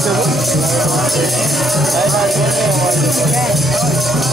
し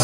ょ。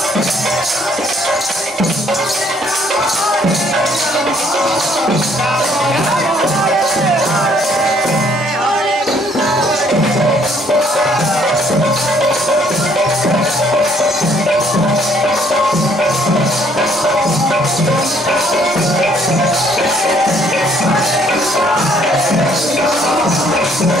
Thank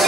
you.